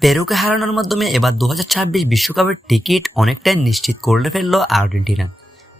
পেরুকে হারানোর মাধ্যমে এবার দু বিশ্বকাপের টিকিট অনেকটাই নিশ্চিত করে ফেলল আর্জেন্টিনা।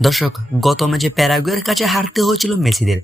দর্শক, গত ম্যাচে প্যারাগুয়ের কাছে হারতে হয়েছিল মেসিদের।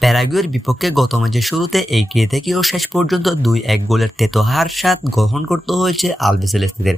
প্যারাগুয়ের বিপক্ষে গত ম্যাচের শুরুতে এগিয়ে থেকেও শেষ পর্যন্ত দুই এক গোলের তেতো হার সাত গ্রহণ করতে হয়েছে আলবেসেলেস্তিদের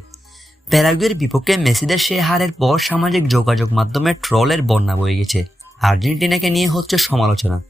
প্যারাগুয়ের বিপক্ষে মেসিদের সে হারের পর সামাজিক যোগাযোগ মাধ্যমে ট্রলের বন্যা বয়ে গেছে। আর্জেন্টিনাকে নিয়ে হচ্ছে সমালোচনা।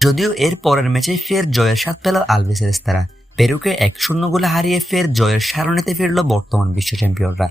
যদিও এর পরের ম্যাচে ফের জয়ের স্বাদ পেল আলবেসেলেস্তারা পেরুকে এক শূন্য গোলে হারিয়ে ফের জয়ের সারণীতে ফিরল বর্তমান বিশ্ব চ্যাম্পিয়নরা।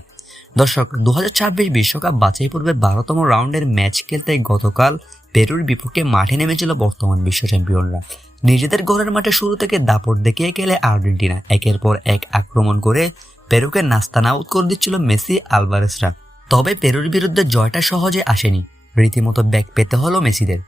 দর্শক দু ছাব্বিশ বিশ্বকাপ বাছাই পূর্বে বারোতম রাউন্ডের ম্যাচ খেলতে গতকাল পেরুর বিপক্ষে মাঠে নেমেছিল বর্তমান বিশ্ব চ্যাম্পিয়নরা। নিজেদের ঘরের মাঠে শুরু থেকে দাপট দেখিয়ে গেলে আর্জেন্টিনা। একের পর এক আক্রমণ করে পেরুকে নাস্তানা আউট করে দিচ্ছিল মেসি আলভারেসরা। তবে পেরুর বিরুদ্ধে জয়টা সহজে আসেনি। রীতিমতো ব্যাক পেতে হলো মেসিদের।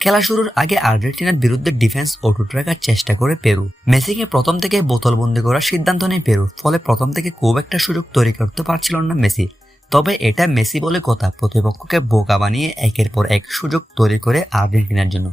খেলা শুরুর আগে আর্জেন্টিনার বিরুদ্ধে ডিফেন্স অটুট রাখার চেষ্টা করে পেরু। মেসিকে প্রথম থেকে বোতলবন্দি করার সিদ্ধান্ত নেয় পেরু, ফলে প্রথম থেকে খুব একটা সুযোগ তৈরি করতে পারছিল না মেসি। তবে এটা মেসি বলে কথা, প্রতিপক্ষকে বোকা বানিয়ে একের পর এক সুযোগ তৈরি করে আর্জেন্টিনার জন্য।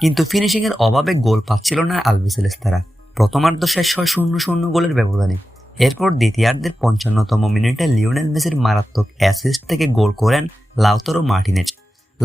কিন্তু ফিনিশিং এর অভাবে গোল পাচ্ছিল না আলবিসেলেস্তারা প্রথমার্ধ শেষ হয় শূন্য শূন্য গোলের ব্যবধানে। এরপর দ্বিতীয়ার্ধের পঞ্চান্নতম মিনিটে লিওনেল মেসির মারাত্মক অ্যাসিস্ট থেকে গোল করেন লাউতরো মার্টিনেজ।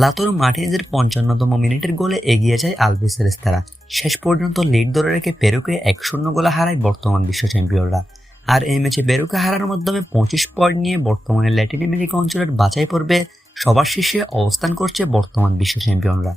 লাতোর মার্টিনেজের পঞ্চান্নতম মিনিটের গোলে এগিয়ে যায় আলবিসেলেস্তারা শেষ পর্যন্ত লিড ধরে রেখে পেরুকে এক শূন্য গোলে হারায় বর্তমান বিশ্ব চ্যাম্পিয়নরা। আর এই ম্যাচে পেরুকে হারার মাধ্যমে পঁচিশ পয়েন্ট নিয়ে বর্তমানে ল্যাটিন আমেরিকা অঞ্চলের বাছাই পর্বে সবার শীর্ষে অবস্থান করছে বর্তমান বিশ্ব চ্যাম্পিয়নরা।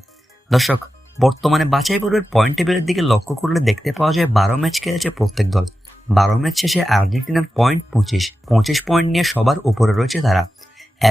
দর্শক, বর্তমানে বাছাই পর্বের পয়েন্ট টেবিলের দিকে লক্ষ্য করলে দেখতে পাওয়া যায় বারো ম্যাচ খেলেছে প্রত্যেক দল। বারো ম্যাচ শেষে আর্জেন্টিনার পয়েন্ট পঁচিশ পঁচিশ পয়েন্ট নিয়ে সবার উপরে রয়েছে তারা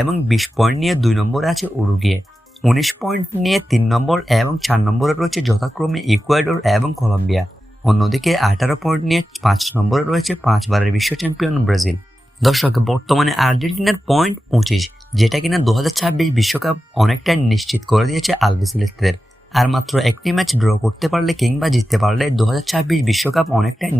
এবং বিশ পয়েন্ট নিয়ে দুই নম্বরে আছে উরুগিয়ে। উনিশ পয়েন্ট নিয়ে তিন নম্বর এবং চার নম্বরে রয়েছে যথাক্রমে ইকুয়েডর এবং কলম্বিয়া। অন্যদিকে আঠারো পয়েন্ট নিয়ে পাঁচ নম্বরে রয়েছে পাঁচবারের বিশ্ব চ্যাম্পিয়ন ব্রাজিল। দর্শক, বর্তমানে আর্জেন্টিনার পয়েন্ট পঁচিশ, যেটা কিনা দু ছাব্বিশ বিশ্বকাপ অনেকটাই নিশ্চিত করে দিয়েছে আলবিসেলেস্তের আর মাত্র একটি ম্যাচ ড্র করতে পারলে কিংবা জিততে পারলে দু ছাব্বিশ বিশ্বকাপ অনেকটাই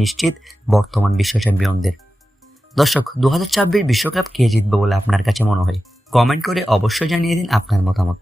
নিশ্চিত বর্তমান বিশ্ব চ্যাম্পিয়নদের। দর্শক দু ছাব্বিশ বিশ্বকাপ কে জিতবে বলে আপনার কাছে মনে হয়? কমেন্ট করে অবশ্যই জানিয়ে দিন আপনার মতামত।